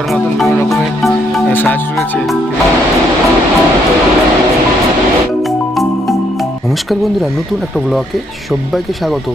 খাওয়ার মতন বিভিন্ন রকমের সাজ রয়েছে। নমস্কার বন্ধুরা নতুন একটা ব্লকে সবাইকে স্বাগত।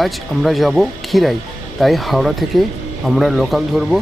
আজ আমরা যাব ক্ষীরাই তাই হাওড়া থেকে আমরা লোকাল ধরব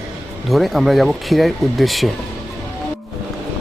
ধরে আমরা যাব ক্ষীরাইয়ের উদ্দেশ্যে।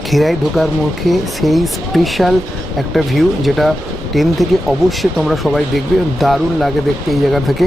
ক্ষীরাই ঢোকার মুখে সেই স্পেশাল একটা ভিউ যেটা ট্রেন থেকে অবশ্যই তোমরা সবাই দেখবে দারুণ লাগে দেখতে এই জায়গা থেকে।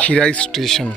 ক্ষীরাই স্টেশন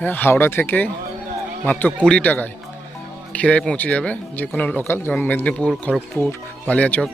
হ্যাঁ হাওড়া থেকে মাত্র কুড়ি টাকায় খিরাই পৌঁছে যাবে যে কোনো লোকাল যেমন মেদিনীপুর, খড়গপুর, বালিয়াচক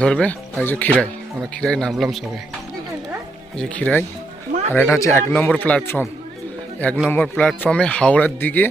ধরবে, আর যে খিরাই আমরা খিরাই নামলাম সবে। যে খিরাই আর এটা হচ্ছে এক নম্বর প্ল্যাটফর্ম এক নম্বর প্ল্যাটফর্মে হাওড়ার দিকে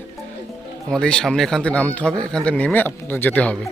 আমাদের এই সামনে এখান থেকে নামতে হবে, এখান থেকে নেমে আপনার যেতে হবে।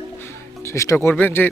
চেষ্টা করবে যে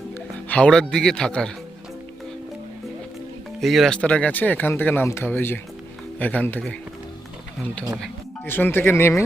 হাওড়ার দিকে থাকার। এই যে রাস্তাটা গেছে, এখান থেকে নামতে হবে, এই যে, এখান থেকে। নামতে হবে। স্টেশন থেকে নেমে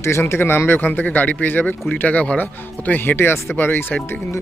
স্টেশন থেকে নামবে, ওখান থেকে গাড়ি পেয়ে যাবে কুড়ি টাকা ভাড়া। অতএব হেঁটে আসতে পারো এই সাইড দিয়ে, কিন্তু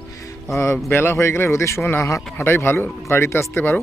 বেলা হয়ে গেলে রোদের সময় না হাঁটাই ভালো, গাড়িতে আসতে পারো।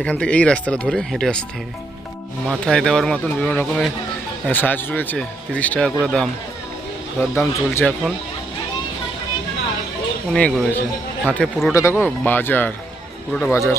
এখান থেকে এই রাস্তাটা ধরে হেঁটে আসতে হবে। মাথায় দেওয়ার মতন বিভিন্ন রকমের সাজ রয়েছে, তিরিশ টাকা করে দাম। দাম চলছে এখন অনেক রয়েছে। হাতে পুরোটা দেখো, বাজার, পুরোটা বাজার।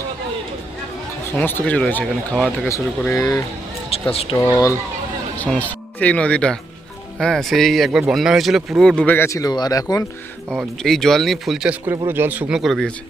সমস্ত কিছু রয়েছে এখানে, খাওয়া থেকে শুরু করে ফুচকা স্টল, সমস্ত সেই নদীটা। হ্যাঁ সেই একবার বন্যা হয়েছিল, পুরো ডুবে গেছিল। আর এখন এই জল নিয়ে ফুল চাষ করে পুরো জল শুকনো করে দিয়েছে।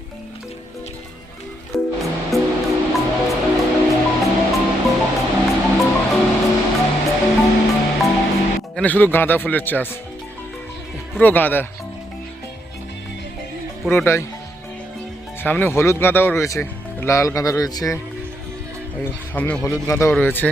এখানে শুধু গাঁদা ফুলের চাষ। পুরো গাঁদা। পুরোটাই। সামনে হলুদ গাঁদাও রয়েছে, লাল গাঁদা রয়েছে। সামনে হলুদ গাঁদাও রয়েছে।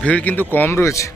ভিড় কিন্তু কম রয়েছে।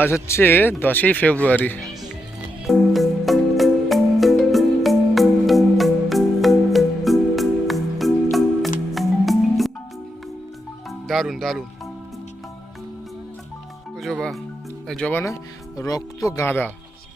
আজ হচ্ছে দশই ফেব্রুয়ারি। দারুণ দারুণ। জবা, এই জবা না রক্ত গাঁদা।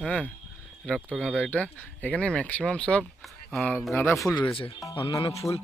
হ্যাঁ রক্ত গাঁদা এটা। এখানে ম্যাক্সিমাম সব গাঁদা ফুল রয়েছে। অন্যান্য ফুল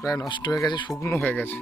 প্রায় নষ্ট হয়ে গেছে, শুকনো হয়ে গেছে।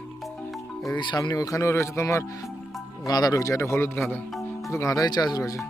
এই সামনে ওখানেও রয়েছে তোমার গাঁদা রয়েছে, একটা হলুদ গাঁদা। শুধু গাঁদাই চাষ রয়েছে।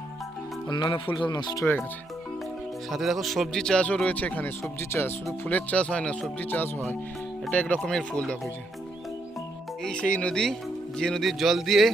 অন্যান্য ফুল সব নষ্ট হয়ে গেছে। সাথে দেখো সবজি চাষও রয়েছে এখানে, সবজি চাষ। শুধু ফুলের চাষ হয় না, সবজি চাষ হয়। এটা এক রকমের ফুল দেখো যে। এই সেই নদী, যে নদীর জল দিয়ে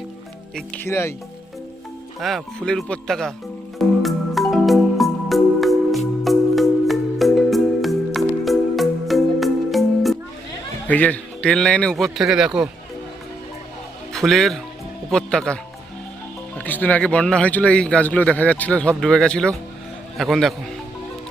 এই খিরাই হ্যাঁ ফুলের উপত্যকা এই যে ট্রেন লাইনের উপর থেকে দেখো ফুলের উপত্যকা। কিছুদিন আগে বন্যা হয়েছিল, এই গাছগুলো দেখা যাচ্ছিল, সব ডুবে গেছিল। এখন দেখো,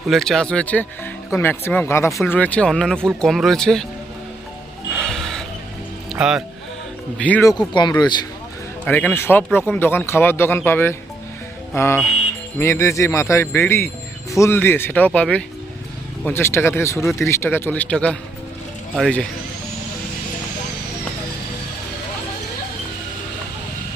ফুলের চাষ হয়েছে। এখন ম্যাক্সিমাম গাঁদা ফুল রয়েছে, অন্যান্য ফুল কম রয়েছে। আর ভিড়ও খুব কম রয়েছে। আর এখানে সব রকম দোকান, খাবার দোকান পাবে। মেয়েদের যে মাথায় বেড়ি ফুল দিয়ে সেটাও পাবে। পঞ্চাশ টাকা থেকে শুরু, তিরিশ টাকা, চল্লিশ টাকা। আর এই যে।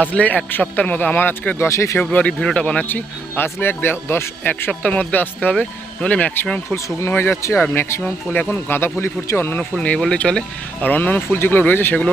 আসলে এক সপ্তাহের মতো আমার আজকে দশই ফেব্রুয়ারি ভিডিওটা বানাচ্ছি। আসলে এক দশ এক সপ্তাহের মধ্যে আসতে হবে, নইলে ম্যাক্সিমাম ফুল শুকনো হয়ে যাচ্ছে আর ম্যাক্সিমাম ফুল এখন গাঁদা ফুলই ফুটছে, অন্যান্য ফুল নেই বললেই চলে। আর অন্যান্য ফুল যেগুলো রয়েছে, সেগুলো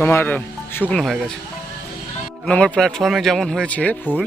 তোমার শুকনো হয়ে গেছে। এক নম্বর প্ল্যাটফর্মে যেমন হয়েছে ফুল,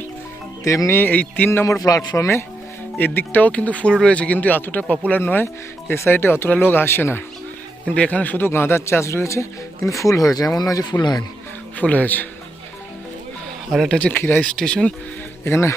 তেমনি এই তিন নম্বর প্ল্যাটফর্মে এর দিকটাও কিন্তু ফুল রয়েছে, কিন্তু এতটা পপুলার নয়, এ সাইডে অতটা লোক আসে না। কিন্তু এখানে শুধু গাঁদার চাষ রয়েছে, কিন্তু ফুল হয়েছে, এমন নয় যে ফুল হয়নি, ফুল হয়েছে। আর একটা হচ্ছে খিরাই স্টেশন এখানে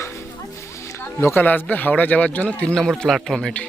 লোকাল আসবে, হাওড়া যাওয়ার জন্য তিন নম্বর প্ল্যাটফর্ম এটি।